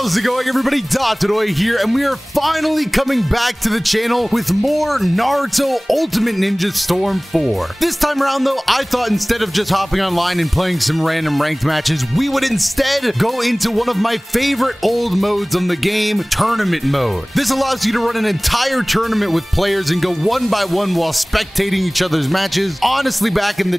How's it going everybody? Dotodoya here and we are finally coming back to the channel with more Naruto Ultimate Ninja Storm 4. This time around though, I thought instead of just hopping online and playing some random ranked matches, we would instead go into one of my favorite old modes on the game, Tournament Mode. This allows you to run an entire tournament with players and go one by one while spectating each other's matches. Honestly, back in the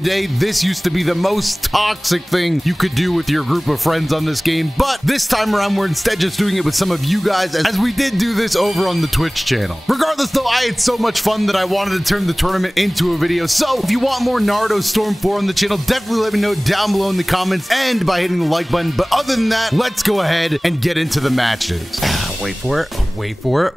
day, this used to be the most toxic thing you could do with your group of friends on this game, but this time around, we're instead just doing it with some of you guys as we did do this over on the Twitch channel. Regardless though, I had so much fun that I wanted to turn the tournament into a video. So if you want more Naruto Storm 4 on the channel, definitely let me know down below in the comments and by hitting the like button. But other than that, let's go ahead and get into the matches. Ah, wait for it, wait for it,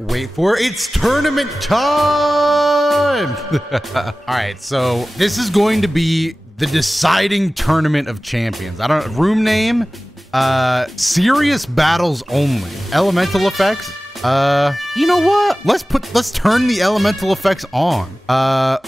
wait for it. It's tournament time. All right, so this is going to be the deciding tournament of champions. I don't room name uh, serious battles only. Elemental effects. Uh, you know what? Let's put, let's turn the elemental effects on. Uh,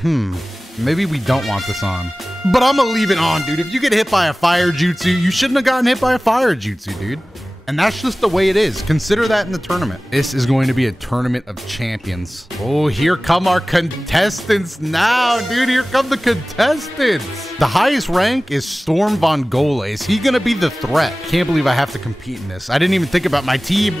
hmm. Maybe we don't want this on. But I'm gonna leave it on, dude. If you get hit by a fire jutsu, you shouldn't have gotten hit by a fire jutsu, dude. And that's just the way it is. Consider that in the tournament. This is going to be a tournament of champions. Oh, here come our contestants now, dude. Here come the contestants. The highest rank is Storm Vongola. Is he going to be the threat? Can't believe I have to compete in this. I didn't even think about my team.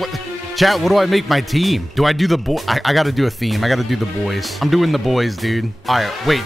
What? Chat, what do I make my team? Do I do the boy? I, I got to do a theme. I got to do the boys. I'm doing the boys, dude. All right, wait.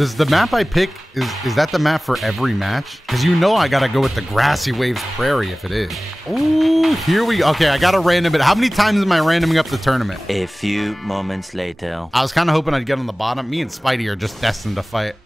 Does the map I pick, is, is that the map for every match? Because you know I got to go with the Grassy Waves Prairie if it is. Ooh, here we go. Okay, I got to random it. How many times am I randoming up the tournament? A few moments later. I was kind of hoping I'd get on the bottom. Me and Spidey are just destined to fight.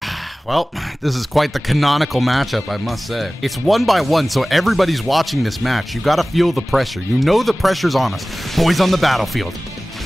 Well, this is quite the canonical matchup, I must say. It's one by one, so everybody's watching this match. You gotta feel the pressure. You know the pressure's on us. Boys on the battlefield.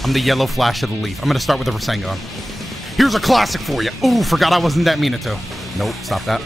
I'm the yellow flash of the leaf. I'm gonna start with the Rasengan. Here's a classic for you. Ooh, forgot I wasn't that Minato. Nope, stop that.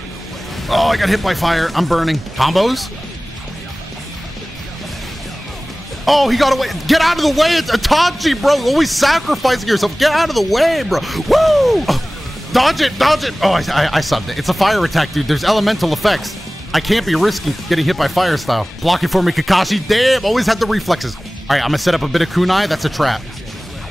Oh, I got hit by fire. I'm burning. Combos? Oh, he got away. Get out of the way. It's Itachi, bro. Always sacrificing yourself. Get out of the way, bro. Woo! Oh, dodge it, dodge it. Oh, I, I, I subbed it. It's a fire attack, dude. There's elemental effects. I can't be risking getting hit by fire style. Block it for me, Kakashi. Damn, always had the reflexes. All right, I'm gonna set up a bit of kunai. That's a trap.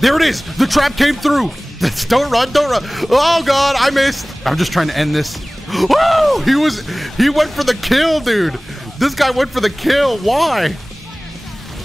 There it is. The trap came through. don't run, don't run. Oh God, I missed. I'm just trying to end this. Woo! He was, he went for the kill, dude. This guy went for the kill. Why?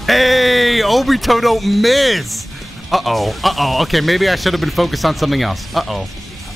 Hey, Obito don't miss. Uh-oh, uh-oh. Okay, maybe I should have been focused on something else. Uh-oh.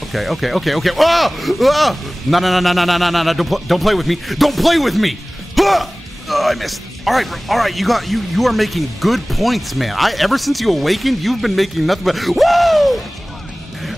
Okay, okay, okay, okay. Oh! oh! No, no, no, no, no, no, no, no, Don't, pl don't play with me. Don't play with me. Oh, I missed. All right, bro. All right, you got you. You are making good points, man. I ever since you awakened, you've been making nothing but woo.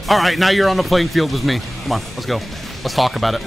All right, now you're on the playing field with me. Come on, let's go. Let's talk about it.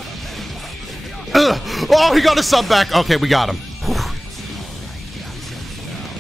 Ugh. Oh, he got a sub back. Okay, we got him. Whew.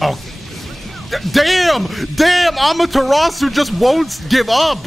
Oh, damn, damn! Amaterasu just won't give up.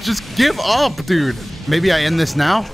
Just give up, dude. Maybe I end this now.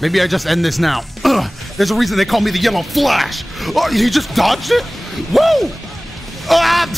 Maybe I just end this now. Ugh. There's a reason they call me the Yellow Flash. Oh, he just dodged it? Woo! Ah!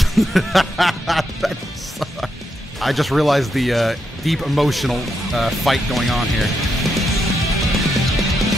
I just realized the uh, deep emotional uh, fight going on here.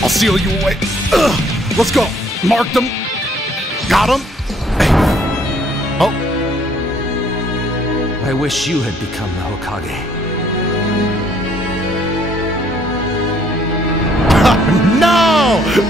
I'll seal you away. Ugh. Let's go. Marked him. Got him. Hey. Oh. I wish you had become the Hokage.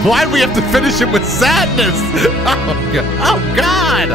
No! Why'd we have to finish it with sadness? Oh God! Oh God.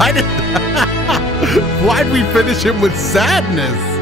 I didn't. Why'd we finish him with sadness?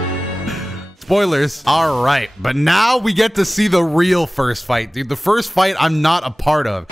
Spoilers. All right, but now we get to see the real first fight, dude. The first fight I'm not a part of.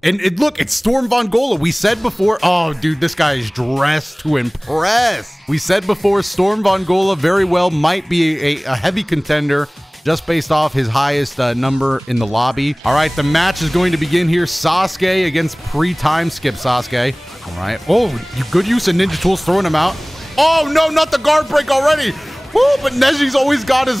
And it, look, it's Storm Vongola. We said before, oh, dude, this guy is dressed to impress. We said before, Storm Vongola very well might be a, a heavy contender just based off his highest uh, number in the lobby. All right, the match is going to begin here. Sasuke against pre-time skip Sasuke. All right. Oh, good use of ninja tools throwing him out. Oh, no, not the guard break already. Woo, but Neji's always got his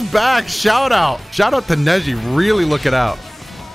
back. Shout out. Shout out to Neji. Really looking out.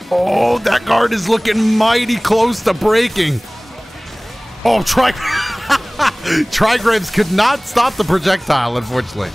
Oh, that guard is looking mighty close to breaking. Oh, Tri Trigraves could not stop the projectile, unfortunately.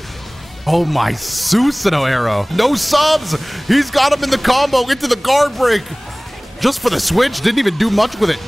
Oh my Susanoo arrow. No subs. He's got him in the combo into the guard break. Just for the switch. Didn't even do much with it.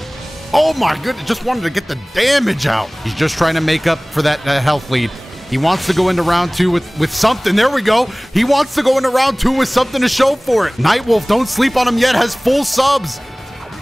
Oh my goodness. Just wanted to get the damage out. He's just trying to make up for that uh, health lead. He wants to go into round two with, with something. There we go. He wants to go into round two with something to show for it. Nightwolf, don't sleep on him yet, has full subs.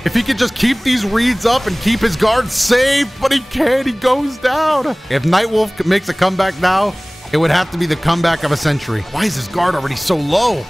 If he could just keep these reads up and keep his guard safe, but he can't. He goes down. If Nightwolf makes a comeback now, it would have to be the comeback of a century. Why is his guard already so low?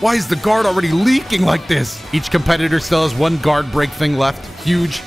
Why is the guard already leaking like this? Each competitor still has one guard break thing left. Huge.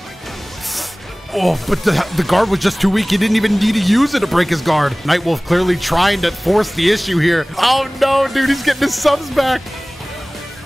Oh, but the, the guard was just too weak. He didn't even need to use it to break his guard. Nightwolf clearly trying to force the issue here. Oh no, dude, he's getting his subs back.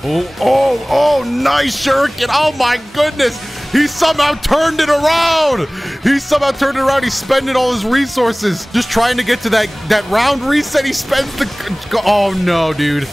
Oh, oh, oh, nice shuriken. Oh my goodness. He somehow turned it around. He somehow turned it around. He's spending all his resources just trying to get to that, that round reset. He spends the... Oh no, dude.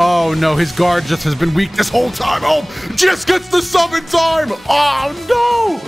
Oh no, his guard just has been weak this whole time. Oh, just gets the sub in time. Oh no.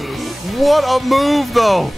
What a move, though.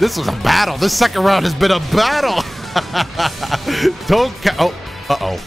This was a battle. This second round has been a battle. don't count. Oh, uh-oh.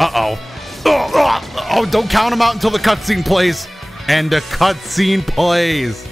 Uh-oh. Oh, oh, oh, don't count him out until the cutscene plays. And the cutscene plays.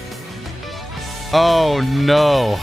Oh, no.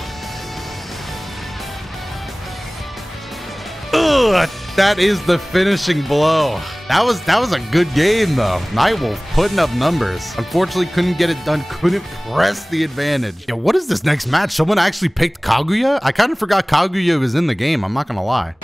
Ugh, that is the finishing blow. That was that was a good game though. Nightwolf putting up numbers. Unfortunately, couldn't get it done. Couldn't press the advantage. Yeah, what is this next match? Someone actually picked Kaguya? I kind of forgot Kaguya was in the game. I'm not gonna lie.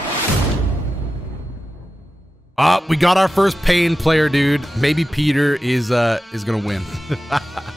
Uh, we got our first pain player, dude. Maybe Peter is uh is gonna win.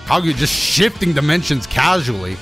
Kaguya just shifting dimensions casually.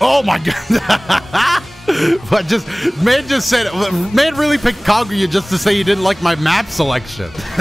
Oh my god. but just man just said man really picked Kaguya just to say he didn't like my map selection.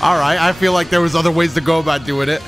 All right, I feel like there was other ways to go about doing it.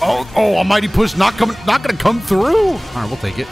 Oh, oh, almighty push not coming, not gonna come through. All right, we'll take it.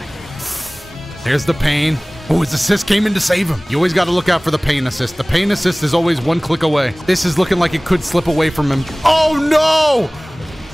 There's the pain. Oh, his assist came in to save him. You always got to look out for the pain assist. The pain assist is always one click away. This is looking like it could slip away from him. Oh no!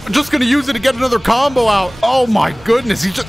I'm just gonna use it to get another combo out. Oh my goodness, he's just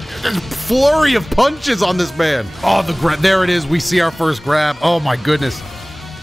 flurry of punches on this man. Oh, the grab, there it is. We see our first grab. Oh my goodness.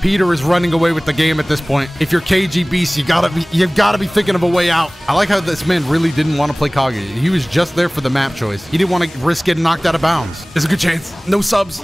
Peter is running away with the game at this point. If you're KG Beast, you gotta be you've gotta be thinking of a way out. I like how this man really didn't want to play Kaguya. He was just there for the map choice. He didn't want to risk getting knocked out of bounds. There's a good chance. No subs.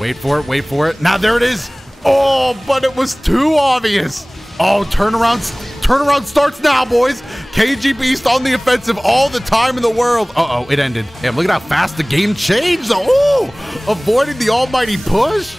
Wait for it, wait for it. Now there it is. Oh, but it was too obvious. Oh, turnaround turnaround starts now, boys. KG Beast on the offensive all the time in the world. Uh-oh, it ended. Damn, look at how fast the game changed. Oh, avoiding the almighty push.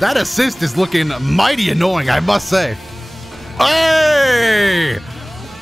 That assist is looking mighty annoying, I must say. Hey!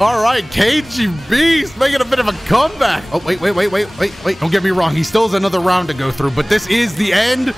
All right, KG Beast making a bit of a comeback. Oh, wait, wait, wait, wait, wait, wait. Don't get me wrong. He still has another round to go through, but this is the end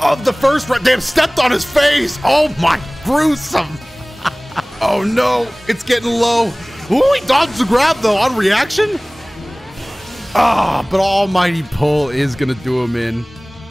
of the first round. Damn, stepped on his face. Oh, my gruesome. oh, no. It's getting low. Ooh, he dodged the grab, though, on reaction. Ah, but Almighty Pull is going to do him in.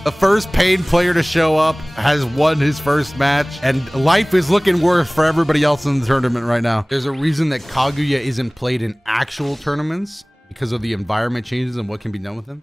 The first Pain player to show up has won his first match, and life is looking worse for everybody else in the tournament right now. There's a reason that Kaguya isn't played in actual tournaments because of the environment changes and what can be done with him.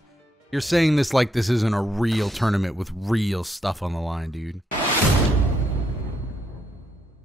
You're saying this like this isn't a real tournament with real stuff on the line, dude.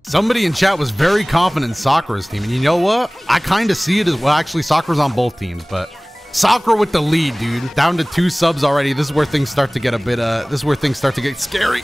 Somebody in chat was very confident in Sakura's team, and you know what? I kind of see it as well. Actually, Sakura's on both teams, but Sakura with the lead, dude. Down to two subs already. This is where things start to get a bit, uh, this is where things start to get scary.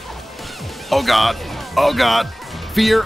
Oh, God. Oh, God. Fear.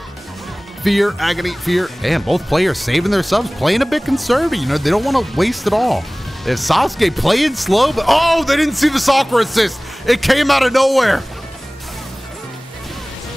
Fear, agony, fear. And both players saving their subs, playing a bit conservative. You know, they don't want to waste it all. If Sasuke playing slow, but oh, they didn't see the Sakura assist. It came out of nowhere.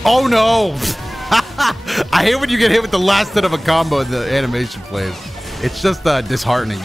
Oh, no. I hate when you get hit with the last hit of a combo and the animation plays. It's just uh, disheartening.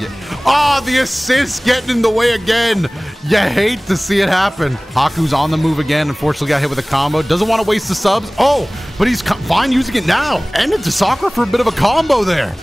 Oh, the assist getting in the way again. You hate to see it happen. Haku's on the move again. Unfortunately, got hit with a combo. Doesn't want to waste the subs. Oh, but he's fine using it now. And into Sakura for a bit of a combo there.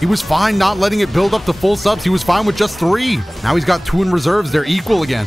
He was fine not letting it build up to full subs. He was fine with just three. Now he's got two in reserves. They're equal again.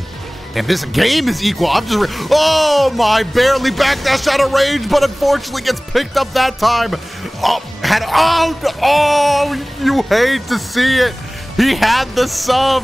And this game is equal. I'm just, oh my, barely backdash out of range, but unfortunately gets picked up that time. Oh, had, oh, oh, you hate to see it. He had the sub.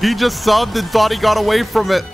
He just subbed and thought he got away from it.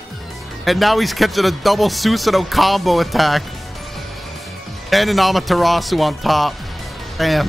And now he's catching a double Susanoo combo attack. And an Amaterasu on top. Damn.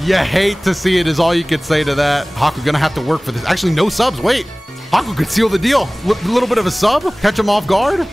You hate to see it is all you could say to that. Haku gonna have to work for this. Actually, no subs. Wait. Haku could seal the deal. A little bit of a sub. Catch him off guard.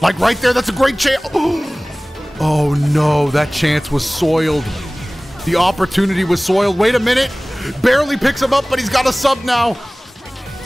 Like right there. That's a great chance. Oh no, that chance was soiled. The opportunity was soiled. Wait a minute. Barely picks him up, but he's got a sub now.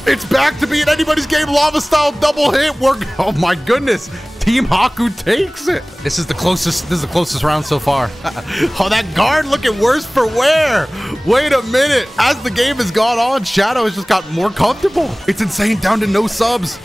It's back to being anybody's game. Lava style double hit work. Oh my goodness. Team Haku takes it. This is the closest. This is the closest round so far. oh, that guard looking worse for wear. Wait a minute. As the game has gone on, Shadow has just got more comfortable. It's insane. Down to no subs.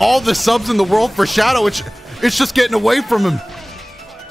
All the subs in the world for Shadow. It's it's just getting away from him.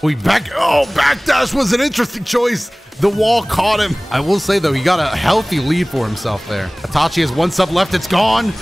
We back. Oh, backdash was an interesting choice. The wall caught him. I will say though, he got a healthy lead for himself there. Itachi has one sub left. It's gone.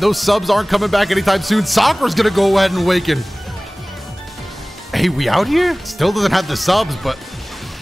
Those subs aren't coming back anytime soon. Sakura's gonna go ahead and awaken. Hey, we out here? Still doesn't have the subs, but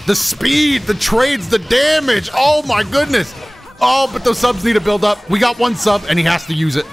the speed, the trades, the damage. Oh my goodness. Oh, but those subs need to build up. We got one sub and he has to use it.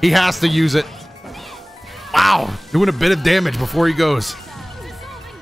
He has to use it. Wow, doing a bit of damage before he goes.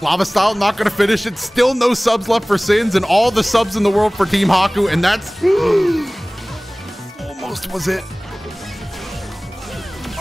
Lava Style not going to finish it. Still no subs left for Sins and all the subs in the world for Team Haku. And that's almost was it.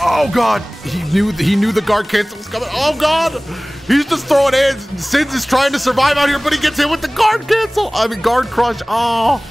Oh God, he knew he knew the guard cancel was coming. Oh God, he's just throwing hands. Sins is trying to survive out here, but he gets hit with the guard cancel. I mean guard crush. Oh,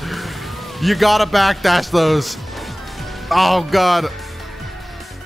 you gotta backdash those. Oh God.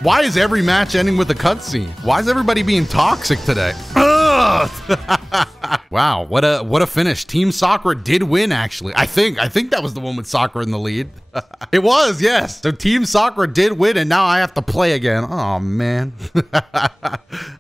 Why is every match ending with a cutscene? Why is everybody being toxic today? wow, what a what a finish. Team Sakura did win actually. I think I think that was the one with Sakura in the lead. it was, yes. So Team Sakura did win and now I have to play again. Oh man. I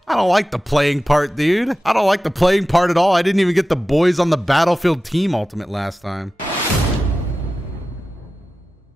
don't like the playing part, dude. I don't like the playing part at all. I didn't even get the boys on the battlefield team ultimate last time.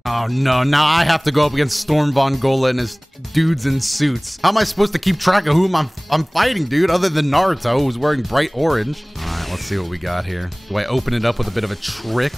Oh no, now I have to go up against Storm Vongola and his dudes in suits. How am I supposed to keep track of whom I'm, I'm fighting, dude, other than Naruto, who's wearing bright orange? All right, let's see what we got here. Do I open it up with a bit of a trick?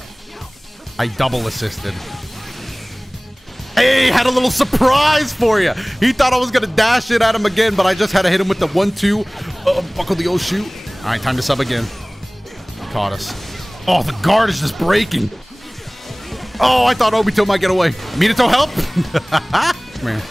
I double assisted. Hey, had a little surprise for you. He thought I was gonna dash it at him again, but I just had to hit him with the one-two. Uh, buckle the old shoe. All right, time to sub again. Caught us. Oh, the guard is just breaking. Oh, I thought Obito might get away. Minato, help! Come here.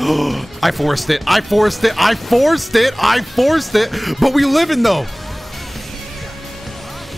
I forced it. I forced it. I forced it. I forced it. But we living though.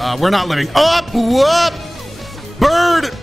Uh, we're not living. Up, up, bird.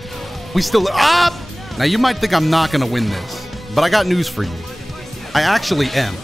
We still up. Now you might think I'm not gonna win this, but I got news for you. I actually am.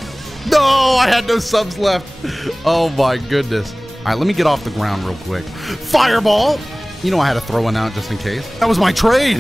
No, I had no subs left. Oh my goodness. All right, let me get off the ground real quick. Fireball. You know I had to throw one out just in case. That was my trade.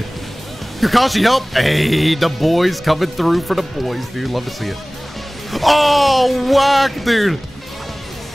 Kakashi, help. Hey, the boys coming through for the boys, dude. Love to see it. Oh, whack, dude.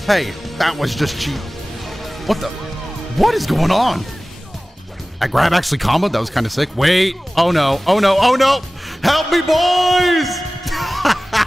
Hey, that was just cheap. What the? What is going on? I grab actually comboed. That was kind of sick. Wait. Oh, no. Oh, no. Oh, no. Help me, boys.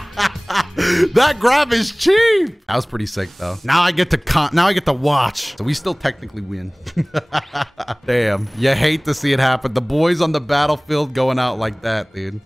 that grab is cheap. That was pretty sick though. Now I get to con now I get to watch. So we still technically win. Damn. You hate to see it happen. The boys on the battlefield going out like that, dude.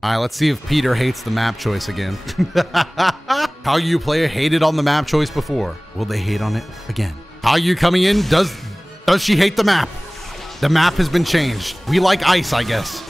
All right, let's see if Peter hates the map choice again. How you player hated on the map choice before. Will they hate on it again? How you coming in? Does does she hate the map? The map has been changed. We like ice, I guess.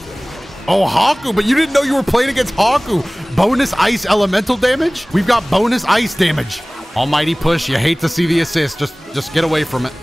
Oh, Haku, but you didn't know you were playing against Haku. Bonus ice elemental damage? We've got bonus ice damage. Almighty push. You hate to see the assist. Just, just get away from it.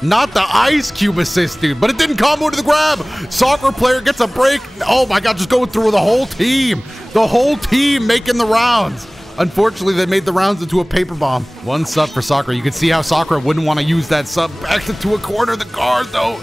Not the ice cube assist, dude, but it didn't combo to the grab. Soccer player gets a break. Oh my God, just going through the whole team. The whole team making the rounds. Unfortunately, they made the rounds into a paper bomb. One sub for Sakura. You can see how Sakura wouldn't want to use that sub. Back into a corner. The guard, though.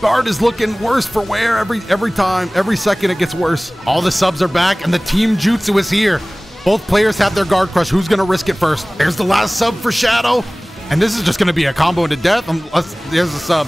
Guard is looking worse for wear every every time. Every second it gets worse. All the subs are back and the team jutsu is here. Both players have their guard crush. Who's to risk it first? There's the last sub for Shadow. And this is just to be a combo into death. Um, Unless there's a sub.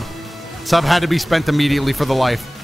Sub had to be spent immediately for the life.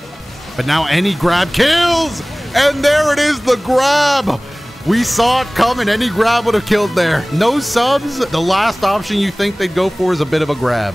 But now any grab kills. And there it is, the grab. We saw it coming. Any grab would have killed there. No subs. The last option you think they'd go for is a bit of a grab.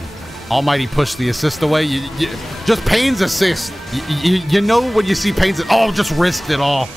Almighty push the assist away. You, you, just Pain's assist. You, you, know when you see Pain's, oh, just wrist it all.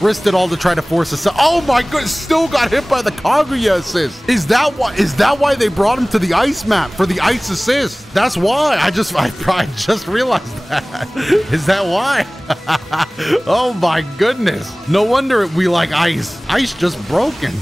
Wrist it all to try to force us. Oh my goodness, still got hit by the Kaguya assist. Is that why? Is that why they brought him to the ice map for the ice assist? That's why. I just, I, I just realized that. Is that why? oh my goodness. No wonder we like ice. Ice just broken.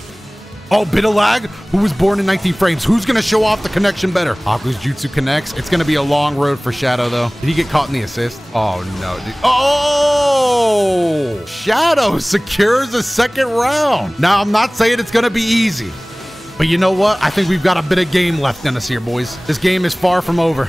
Oh, bit of lag. Who was born in 19 frames? Who's gonna show off the connection better? Haku's Jutsu connects. It's gonna be a long road for Shadow though. Did he get caught in the assist? Oh no. Oh! Shadow secures a second round. Now I'm not saying it's gonna be easy, but you know what? I think we've got a bit of game left in us here, boys. This game is far from over.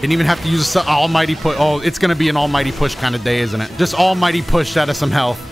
Didn't even have to use an almighty push. Oh, it's gonna be an almighty push kind of day, isn't it? Just almighty push out of some health.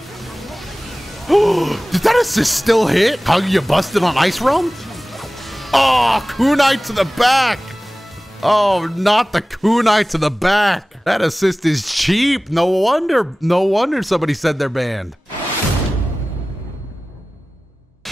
Did that assist still hit? How you busted on Ice Realm? Ah, oh, kunai to the back. Oh, not the kunai to the back. That assist is cheap. No wonder, no wonder somebody said they're banned.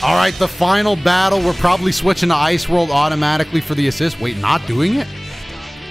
All right, the final battle. We're probably switching to Ice World automatically for the assist. Wait, not doing it?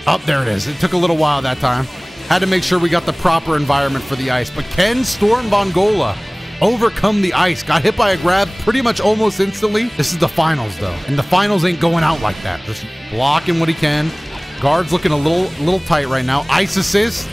Up oh, there it is. It took a little while that time. Had to make sure we got the proper environment for the ice. But can Storm Vongola overcome the ice. Got hit by a grab pretty much almost instantly. This is the finals though, and the finals ain't going out like that. Just blocking what he can. Guard's looking a little little tight right now. Ice assist.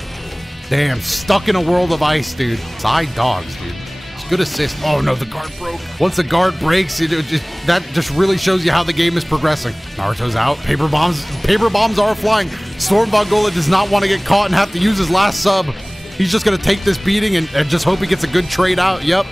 Damn, stuck in a world of ice, dude. Side dogs, dude. It's good assist. Oh no, the guard broke. Once the guard breaks, it, it just, that just really shows you how the game is progressing. Naruto's out. Paper bombs. Paper bombs are flying. Storm Vongola does not want to get caught and have to use his last sub. He's just going to take this beating and, and, just hope he gets a good trade out. Yep.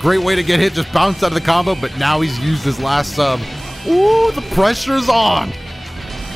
Great way to get hit. Just bounced out of the combo, but now he's used his last sub. Ooh, the pressure's on.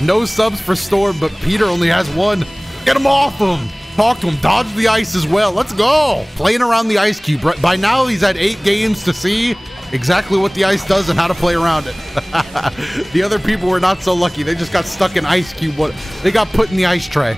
No subs for Storm, but Peter only has one. Get him off him. Talk to him. Dodge the ice as well. Let's go. Playing around the ice cube. By now, he's had eight games to see exactly what the ice does and how to play around it. the other people were not so lucky. They just got stuck in ice cube. They got put in the ice tray.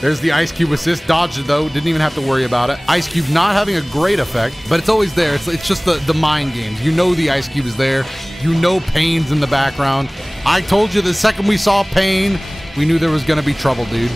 There's the Ice Cube assist. Dodged it, though. Didn't even have to worry about it. Ice Cube not having a great effect, but it's always there. It's, it's just the, the mind games. You know the Ice Cube is there. You know Pain's in the background. I told you the second we saw Pain, we knew there was going to be trouble, dude.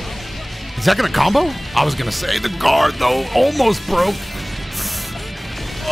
Is that going to combo? I was going to say the guard, though, almost broke.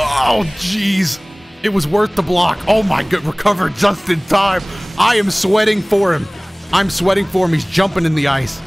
Oh, jeez. It was worth the block. Oh, my God. Recovered just in time. I am sweating for him. I'm sweating for him. He's jumping in the ice.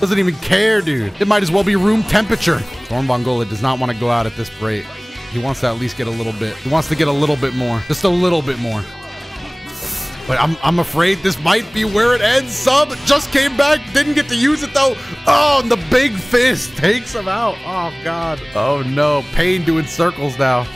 Doesn't even care, dude. It might as well be room temperature. Storm does not want to go out at this rate. He wants to at least get a little bit. He wants to get a little bit more. Just a little bit more. But I'm, I'm afraid this might be where it ends. Sub just came back, didn't get to use it though. Oh, and the big fist takes him out. Oh God. Oh no, Pain doing circles now.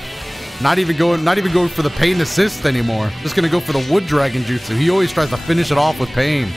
Not even going, not even going for the Pain assist anymore. Just gonna go for the Wood Dragon Jutsu. He always tries to finish it off with Pain.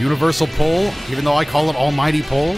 Universal pull, even though I call it almighty pull.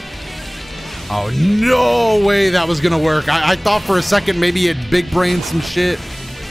Oh, no way that was going to work. I, I, thought for a second maybe had big brain some shit,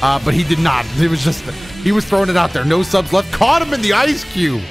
uh, but he did not. It was just, he was throwing it out there. No subs left. Caught him in the ice cube.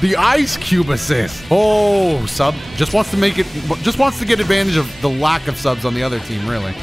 The ice cube assist. Oh, sub just wants to make it, just wants to get advantage of the lack of subs on the other team, really.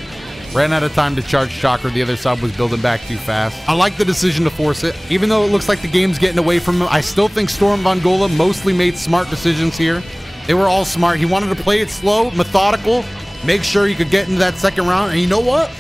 Ran out of time to charge Chakra. The other side was building back too fast. I like the decision to force it. Even though it looks like the game's getting away from him, I still think Storm Vongola mostly made smart decisions here. They were all smart. He wanted to play it slow, methodical, make sure he could get into that second round. And you know what?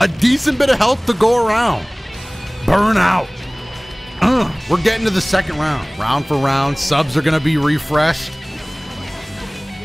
A decent bit of health to go around. Burn out. Uh, we're getting to the second round. Round for round, subs are going to be refreshed.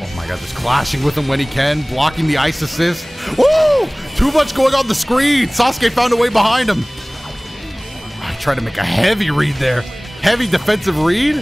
Oh my god, just clashing with him when he can, blocking the ice assist. Woo! Too much going on the screen. Sasuke found a way behind him. I tried to make a heavy read there. Heavy defensive read.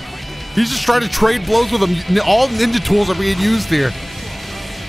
He's just trying to trade blows with him. All ninja tools are being used here.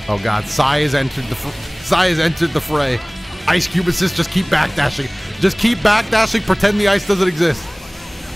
Oh god, Sai has entered the Sai has entered the fray. Ice Cube assist, just keep backdashing. Just keep backdashing, pretend the ice doesn't exist.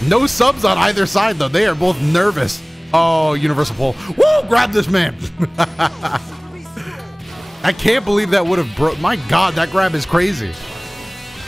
No subs on either side though. They are both nervous. Oh, Universal Pull. Woo! Grab this man. I can't believe that would have broke. My God, that grab is crazy.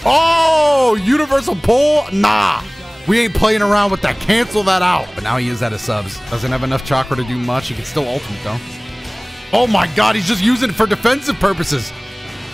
Oh, universal pull? Nah. We ain't playing around with that. Cancel that out. But now he is out of subs. Doesn't have enough chakra to do much. He can still ultimate, though. Oh my God, he's just using it for defensive purposes.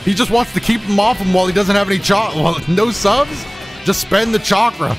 He just wants to keep him off him while he doesn't have any chakra. Well, no subs? Just spend the chakra.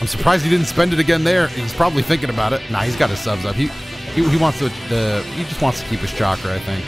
I'm surprised he didn't spend it again there. He's probably thinking about it. Nah, he's got his subs up. He he, he wants to the he just wants to keep his chakra, I think.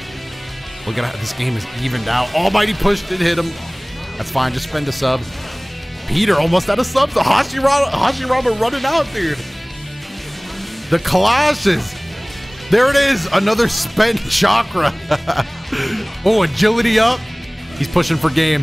Look at how this game is evened out. Almighty pushed it, hit him. That's fine. Just spend a sub. Peter almost out of subs. The Hashirama, Hashirama running out, dude. The clashes. There it is. Another spent chakra. oh, agility up. He's pushing for game.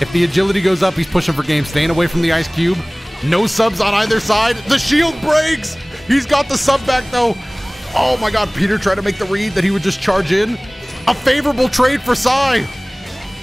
If the agility goes up, he's pushing for game. Staying away from the ice cube. No subs on either side. The shield breaks. He's got the sub back though. Oh my god, Peter tried to make the read that he would just charge in. A favorable trade for Sai.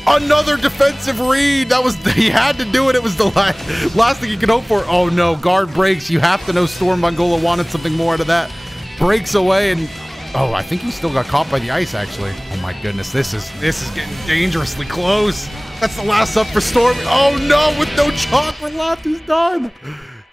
Another defensive read. That was he had to do it. It was the last, last thing he could hope for. Oh no, guard breaks. You have to know Storm Mongola wanted something more out of that. Breaks away and oh, I think he still got caught by the ice actually. Oh my goodness, this is this is getting dangerously close. That's the last up for Storm. Oh no, with no chocolate left, he's done.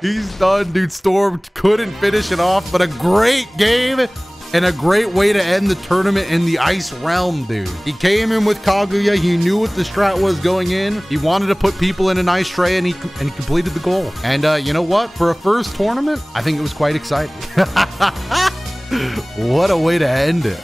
He's done, dude. Storm couldn't finish it off, but a great game and a great way to end the tournament in the ice realm, dude. He came in with Kaguya. He knew what the strat was going in. He wanted to put people in an ice tray, and he and he completed the goal. And uh, you know what? For a first tournament, I think it was quite exciting. what a way to end it.